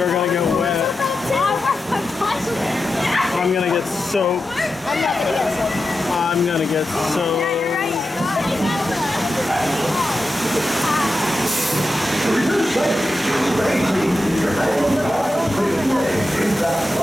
You're gonna get wet. I'm gonna get soaked. I'm gonna get soaked. I'm gonna get soaked.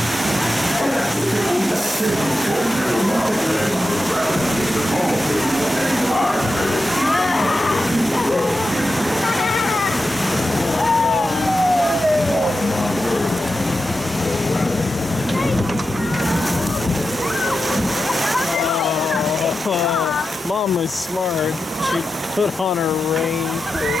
Put on her raincoat.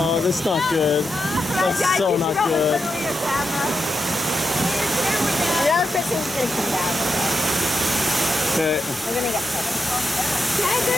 Oh, that's not good. That's so not good. Another person's gonna come down. Okay, We're gonna get.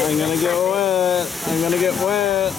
I'm gonna get wet. I'm gonna get wet.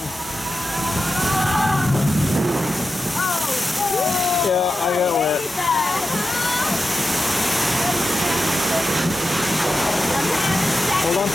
Yeah, I got wet.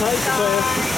Hold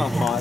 not hot.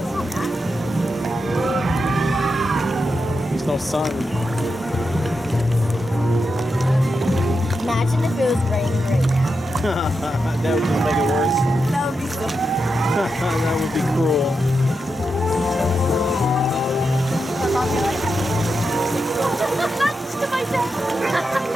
There's no sun. Imagine if it was raining right now. that would just make it worse. That would be so that would be cruel.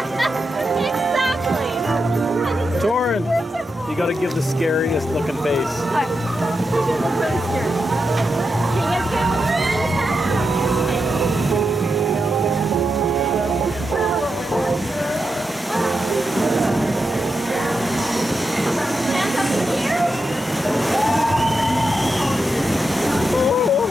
exactly. Gotta give the scariest looking face.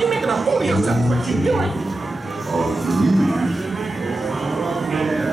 you making a fool of yourself. What you doing?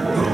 behind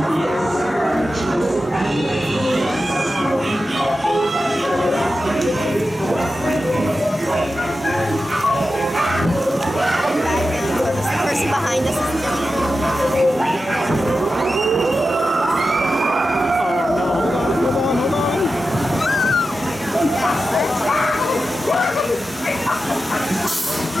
Oh,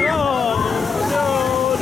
no,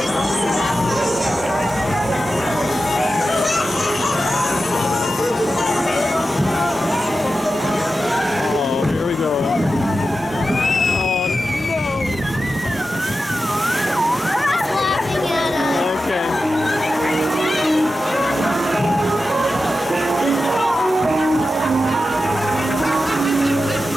no,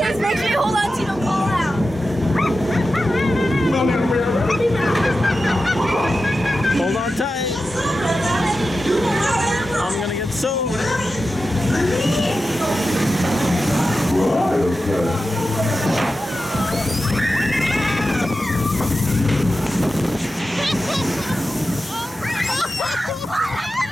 Says make sure you hold on so you don't fall out. Well, then, Br'er Rabbit, Hold on tight.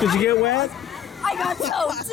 Did you get wet? I got soaked.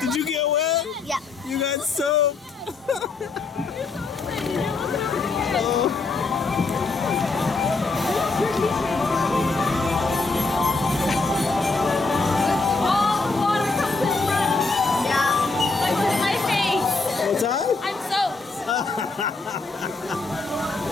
Did you get wet? Yeah. You got soaked. oh. that? I'm soaked.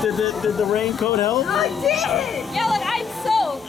Did the, did the raincoat help? I did. Yeah, look, I'm soaked.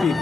people.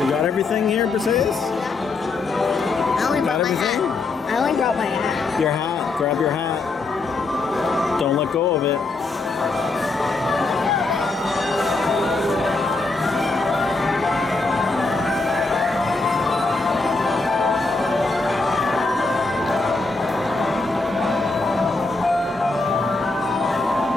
You got everything here, Briseis? I only got brought everything? my hat. I only brought my hat. Your hat. Grab your hat. Don't let go of it.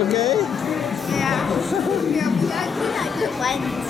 Okay? Yeah. Yeah, we gotta clean that good lens.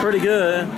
Pretty good.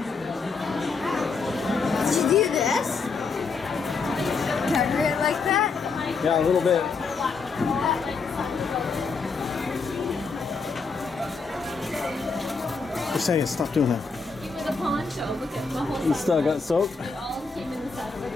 Did you do this? Cover it like that? Yeah, a little bit. Briseis, stop doing that. It was a poncho. Look at the whole You still got soap? It all came in the side of it.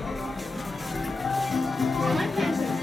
My pants are